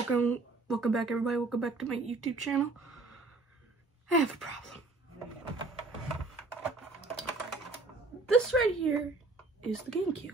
Welcome, welcome back everybody. Welcome back to my YouTube channel. I have a problem. This right here is the GameCube.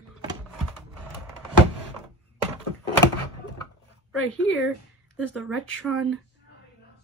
Right here is the Retron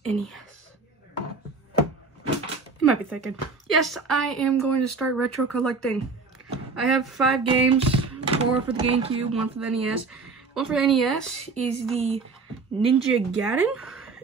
NES. You might be thinking, yes, I am going to start retro collecting. I have five games, four for the GameCube, one for the NES. One for the NES is the Ninja Gaiden.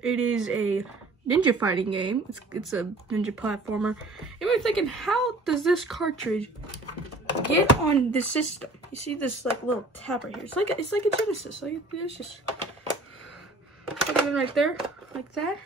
It is a ninja fighting game. It's, it's a ninja platformer. Might be thinking, how does this cartridge get on the system? You see this like little tab right here. It's like a, it's like a Genesis. Like it's just put it right there, like that,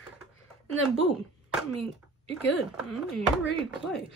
and then boom. I mean, you're good. I mean, you're ready to play.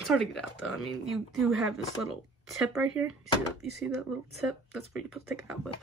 It's hard to get out though. I mean, you do have this little tip right here. You see that? You see that little tip? That's where you put take it out with.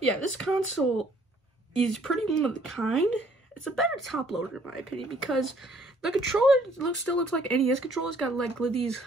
Yeah, this console is pretty one of the kind. It's a better top loader in my opinion because the controller looks still looks like NES controller. It's got like these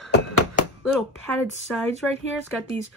little padded sides right here. It's got these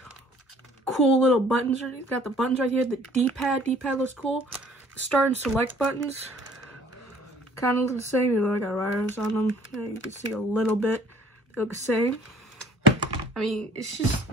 cool little buttons. It's got the buttons right here. The D-pad. D-pad looks cool. Start and select buttons kind of look the same. You know, I got wires on them. Yeah, you can see a little bit. They look the same. I mean, it's just,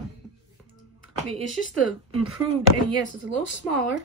I mean, it's just the improved NES. It's a little smaller.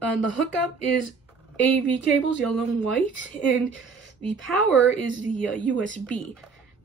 Um, the hookup is AV cables, yellow and white, and the power is the uh, USB.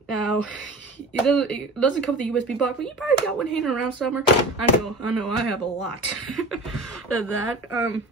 Now, it doesn't it doesn't come with the USB block, but you probably got one hanging around somewhere. I know, I know, I have a lot of that. Um,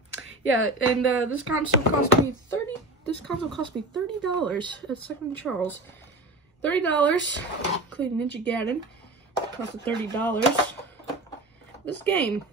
yeah, and uh, this console cost me thirty. This console cost me thirty dollars at Second Charles. Thirty dollars, including Ninja Gaiden. Cost thirty dollars. This game,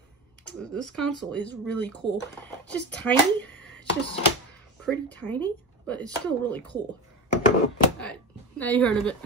this console is really cool. It's just tiny. It's just pretty tiny, but it's still really cool. Alright, now you heard of it.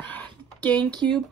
GameCube,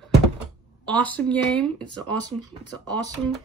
awesome game. It's an awesome. It's an awesome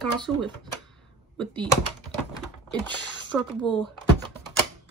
console with with the indestructible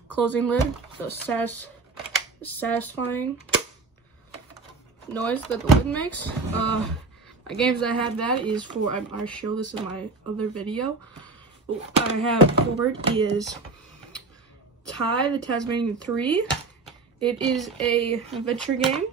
closing lid. The satis satisfying noise that the lid makes. Uh, games I have that is for. I, I show this in my other video. I have forward is Ty the Tasmanian 3. It is a adventure game.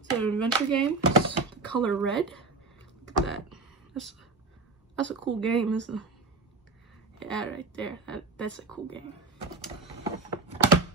It's an adventure game. It's the color red. Look at that. That's that's a cool game, isn't it? Yeah, right there. That, that's a cool game.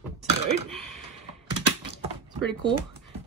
It's It's pretty cool.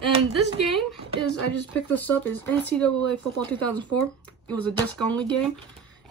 And this game is, I just picked this up, is NCAA Football 2004. It was a disc only game.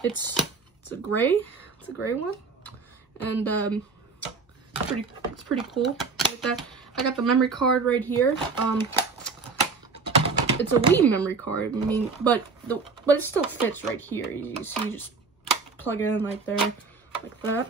It's it's a gray, it's a gray one. And um, it's pretty, it's pretty cool. Like that. I got the memory card right here. Um, it's a Wii memory card. I mean, but the but it still fits right here. You see, you just plug it in right there, like that.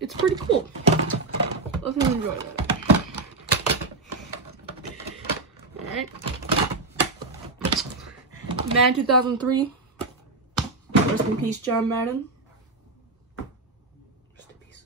It's pretty cool. Let me enjoy that. Alright. Madden 2003. Rest in peace, John Madden. Rest in peace.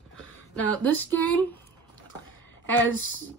Now, this game has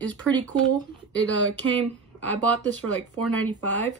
is pretty cool. It uh, came, I bought this for like $4.95.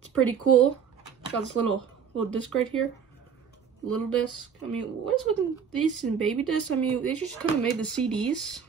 It's pretty cool. Got this little little disc right here. Little disc. I mean, what is with these and baby discs? I mean, they just could have made the CDs.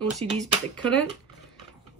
No CDs, but they couldn't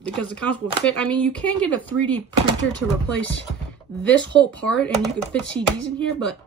because the console would fit. I mean, you can get a 3D printer to replace this whole part and you can fit CDs in here, but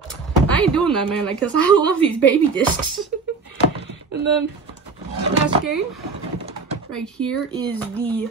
I ain't doing that, man, like, because I love these baby discs. and then last game right here is the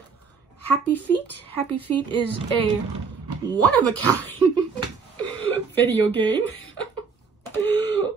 Happy Feet. Happy Feet is a one of a kind video game.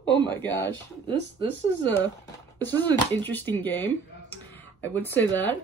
oh my gosh. This this is a this is an interesting game. I would say that.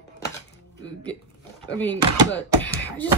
I mean, but I just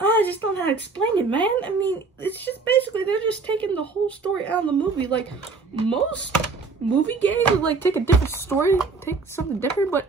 I just don't know how to explain it, man. I mean, it's just basically they're just taking the whole story out of the movie. Like most movie games like take a different story, take something different, but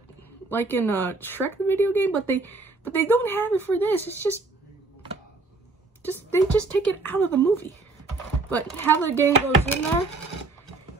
like in uh Shrek the video game, but they but they don't have it for this. It's just just they just take it out of the movie. But how the game goes in there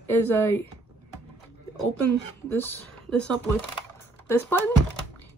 is I open this this up with this button,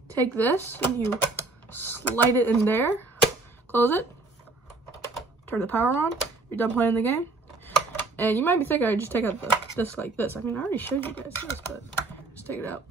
take this and you slide it in there, close it, turn the power on, you're done playing the game. And you might be thinking I just take out the, this like this. I mean, I already showed you guys this, but just take it out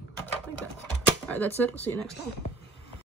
like that. All right, that's it. I'll see you next time.